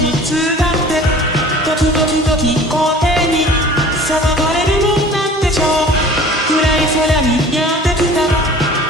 実だってドキドキドキ声に騒がれるもんなんでしょう。暗い空にやってきた。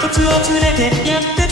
コツを連れてやってきた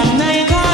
i'm gonna go